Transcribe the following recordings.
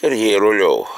Сергей Рулев.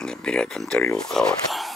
Берет интервью у кого-то.